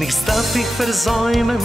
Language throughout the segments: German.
Nichts darf ich versäumen,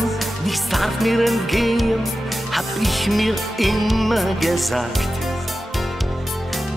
nichts darf mir entgehen, hab ich mir immer gesagt.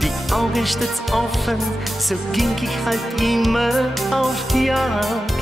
Die Augen stets offen, so ging ich halt immer auf die Jagd.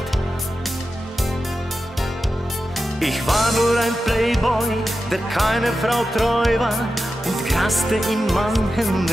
Ich war nur ein Playboy, der keine Frau treu war und kraste in manchen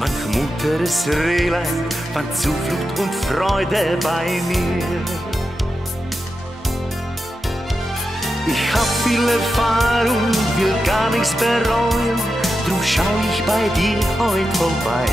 Manch mutteres Rehlein fand Zuflucht und Freude bei mir. Ich hab viel Erfahrung, will gar nichts bereuen, drum schau ich bei dir heut vorbei.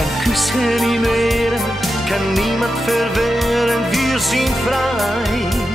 Ein Küsschen im Ehren kann niemand verwehren, wir sind frei.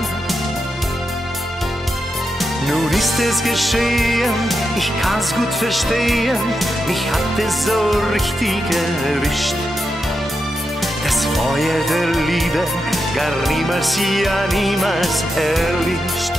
Nun ist es geschehen, ich kann's gut verstehen, mich hat es so richtig erwischt. Das Feuer der Liebe gar niemals, ja niemals erlischt.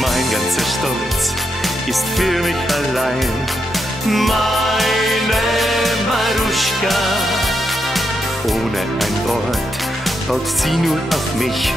Mein ganzer Stolz ist für mich allein, meine Maruschka. Ohne ein Wort baut sie nur auf mich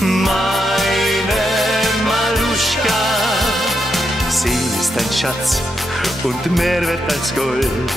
meine Maluschka. Sie ist ein Schatz und mehr wert als Gold.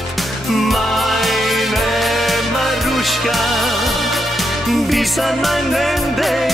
Meine Maruschka, bis an mein Ende,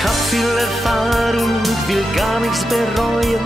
Ich hab viel Erfahrung will gar nichts bereuen,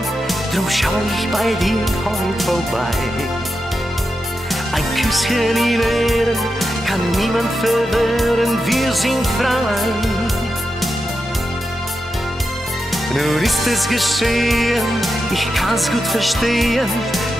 drum schau ich bei dir heut vorbei. Ein Küsschen in Ehren kann niemand verwehren, wir sind frei. Nun ist es geschehen, ich kann's gut verstehen,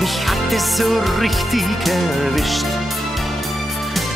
mich hat es so richtig erwischt.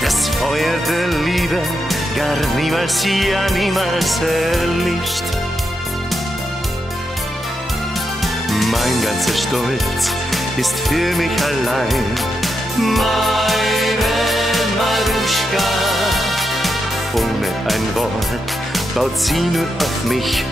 Das Feuer der Liebe gar niemals, ja niemals erlischt. Mein ganzer Stolz ist für mich allein. Meine Maruschka, ohne ein Wort baut sie nur auf mich.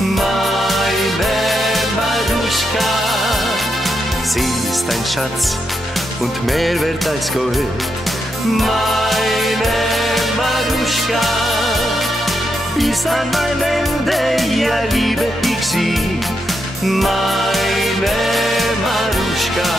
Meine Maruschka, sie ist ein Schatz und mehr wert als Gold. Meine Maruschka, bis an mein Ende, ja liebe ich sie. Meine Maruschka,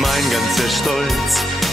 mein ganzer Stolz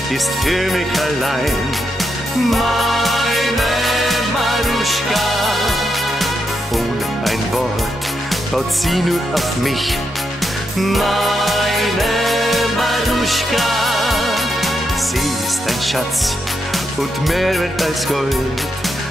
ist für mich allein. Meine Maruschka, ohne ein Wort baut sie nur auf mich. Meine Maruschka, sie ist ein Schatz und mehr wert als Gold.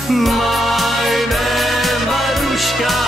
Meine Maruschka,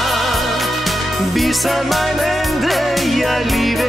bis an mein Ende, ja liebe